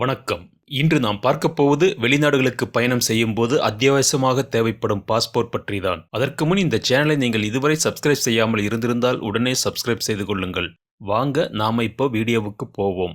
வணக்கம். இன்று நாம் பார்க்க போவது வெளிநாடுகளுக்கு பயணம் செய்யும் போது அத்தியாவசியமாக தேவைப்படும் பாஸ்போர்ட் பற்றி தான் அதற்கு முன் இந்த சேனலை நீங்கள் இதுவரை சப்ஸ்கிரைப் செய்யாமல் இருந்திருந்தால் உடனே சப்ஸ்கிரைப் செய்து கொள்ளுங்கள். வாங்க நாம இப்போ வீடியோவுக்கு போவோம்.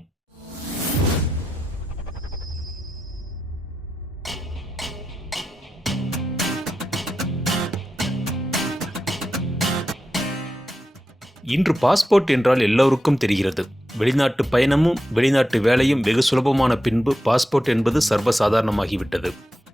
இன்று பாஸ்போர்ட் என்றால் எல்லோருக்கும் தெரிகிறது. வெளிநாட்டு பயணமும் வெளிநாட்டு வேலையும் வெகு சுலபமான பின்பு பாஸ்போர்ட் என்பது சர்வசாதாரணமாகிவிட்டது.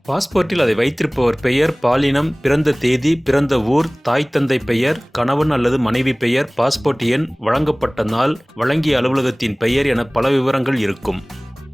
பாஸ்போர்ட்டில் அதை வைத்திருப்பவர் பெயர் பாலினம் பிறந்த தேதி பிறந்த ஊர் தாய் தந்தை பெயர் கணவன் அல்லது மனைவி பெயர் பாஸ்போர்ட் எண் வழங்கப்பட்ட நாள் வழங்கிய அலுவலகத்தின் பெயர் என பல விவரங்கள் இருக்கும்.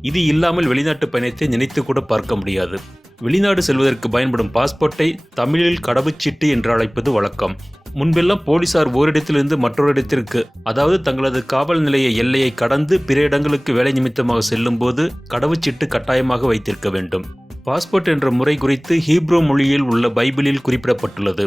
இது இல்லாமல் வெளிநாட்டு பயணத்தை நினைத்து கூட பார்க்க முடியாது. வெளிநாடு செல்வதற்கு பயன்படும் பாஸ்போர்ட்டை தமிழில் கடவுச்சீட்டு என்று அழைப்பது வழக்கம். முன்பெல்லாம் போலீசார் ஓரிடத்திலிருந்து மற்றொரு இடத்திற்கு அதாவது தங்களது காவல் நிலைய எல்லையை கடந்து பிற இடங்களுக்கு வேலை நிமித்தமாக செல்லும் போது கடவுச்சீட்டு கட்டாயமாக வைத்திருக்க வேண்டும். பாஸ்போர்ட் என்ற முறை குறித்து ஹீப்ரோ மொழியில் உள்ள பைபிளில் குறிப்பிடப்பட்டுள்ளது.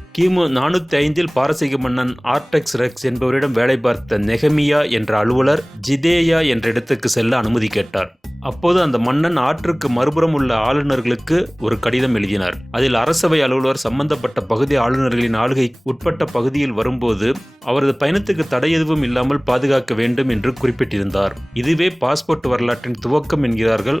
கிமு நானூற்றி ஐந்தில் பாரசீக மன்னன் ஆர்டெக்ஸ் ரெக்ஸ் என்பவரிடம் வேலை பார்த்த நெகமியா என்ற அலுவலர் ஜிதேயா என்ற இடத்துக்கு செல்ல அனுமதி கேட்டார். அப்போது அந்த மன்னன் ஆற்றுக்கு மறுபுறம் உள்ள ஆளுநர்களுக்கு ஒரு கடிதம் எழுதினார். அதில் அரசவை அலுவலர் சம்பந்தப்பட்ட பகுதி ஆளுநர்களின் ஆளுகை உட்பட்ட பகுதியில் வரும்போது அவரது பயணத்துக்கு தடை எதுவும் இல்லாமல் பாதுகாக்க வேண்டும் என்று குறிப்பிட்டிருந்தார். இதுவே பாஸ்போர்ட் வரலாற்றின் துவக்கம் என்கிறார்கள்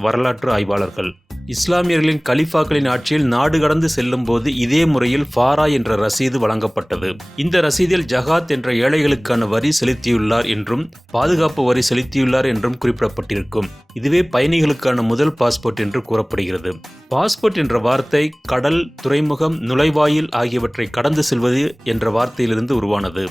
வரலாற்று ஆய்வாளர்கள். இஸ்லாமியர்களின் கலிஃபாக்களின் ஆட்சியில் நாடு கடந்து செல்லும் போது இதே முறையில் ஃபாரா என்ற ரசீது வழங்கப்பட்டது. இந்த ரசீதில் ஜகாத் என்ற ஏழைகளுக்கான வரி செலுத்தியுள்ளார் என்றும் பாதுகாப்பு வரி செலுத்தியுள்ளார் என்றும் குறிப்பிடப்பட்டிருக்கும். இதுவே பயணிகளுக்கான முதல் பாஸ்போர்ட் என்று கூறப்படுகிறது. பாஸ்போர்ட் என்ற வார்த்தை கடல் துறைமுகம் நுழைவாயில் ஆகியவற்றை கடந்து செல்வது என்ற வார்த்தையிலிருந்து உருவானது.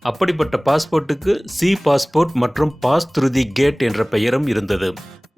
அப்படிப்பட்ட பாஸ்போர்ட்டுக்கு சி பாஸ்போர்ட் மற்றும் பாஸ் த்ரு தி கேட் என்ற பெயரும் இருந்தது.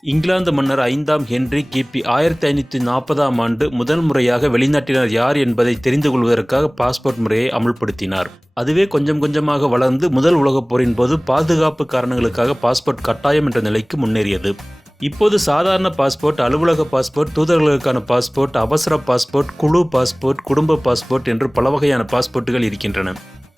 இங்கிலாந்து மன்னர் ஐந்தாம் ஹென்றி கிபி ஆயிரத்தி ஐநூற்றி நாற்பதாம் ஆண்டு முதல் முறையாக வெளிநாட்டினர் யார் என்பதை தெரிந்து கொள்வதற்காக பாஸ்போர்ட் முறையை அமல்படுத்தினார். அதுவே கொஞ்சம் கொஞ்சமாக வளர்ந்து முதல் உலகப் போரின் போது பாதுகாப்பு காரணங்களுக்காக பாஸ்போர்ட் கட்டாயம் என்ற நிலைக்கு முன்னேறியது. இப்போது சாதாரண பாஸ்போர்ட் அலுவலக பாஸ்போர்ட் தூதர்களுக்கான பாஸ்போர்ட் அவசர பாஸ்போர்ட் குழு பாஸ்போர்ட் குடும்ப பாஸ்போர்ட் என்று பல வகையான பாஸ்போர்ட்டுகள் இருக்கின்றன.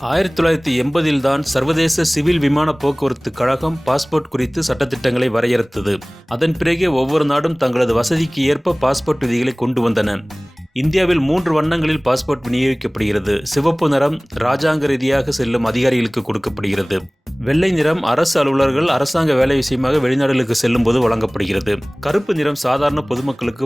ஆயிரத்தி தொள்ளாயிரத்தி எண்பதில் தான் சர்வதேச சிவில் விமான போக்குவரத்து கழகம் பாஸ்போர்ட் குறித்து சட்டத்திட்டங்களை வரையறுத்தது. அதன் பிறகே ஒவ்வொரு நாடும் தங்களது வசதிக்கு ஏற்ப பாஸ்போர்ட் விதிகளை கொண்டு வந்தன. இந்தியாவில் மூன்று வண்ணங்களில் பாஸ்போர்ட் விநியோகிக்கப்படுகிறது. சிவப்பு நிறம் ராஜாங்க ரீதியாக செல்லும் அதிகாரிகளுக்கு கொடுக்கப்படுகிறது. வெள்ளை நிறம் அரசு அலுவலர்கள் அரசாங்க வேலை விஷயமாக வெளிநாடுகளுக்கு செல்லும் போது வழங்கப்படுகிறது. கருப்பு நிறம் சாதாரண பொதுமக்களுக்கு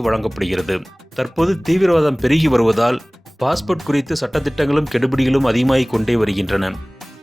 வழங்கப்படுகிறது. தற்போது தீவிரவாதம் பெருகி வருவதால் பாஸ்போர்ட் குறித்து சட்டத்திட்டங்களும் கெடுபிடிகளும் அதிகமாகிக் கொண்டே வருகின்றன.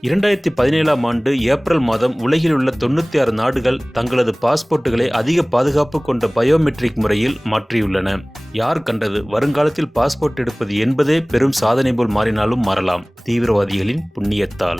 இரண்டாயிரத்தி பதினேழாம் ஆண்டு ஏப்ரல் மாதம் உலகில் உள்ள தொண்ணூற்றி ஆறு நாடுகள் தங்களது பாஸ்போர்ட்டுகளை அதிக பாதுகாப்பு கொண்ட பயோமெட்ரிக் முறையில் மாற்றியுள்ளன. யார் கண்டது? வருங்காலத்தில் பாஸ்போர்ட் எடுப்பது என்பதே பெரும் சாதனை போல் மாறினாலும் மாறலாம். தீவிரவாதிகளின் புண்ணியத்தால்.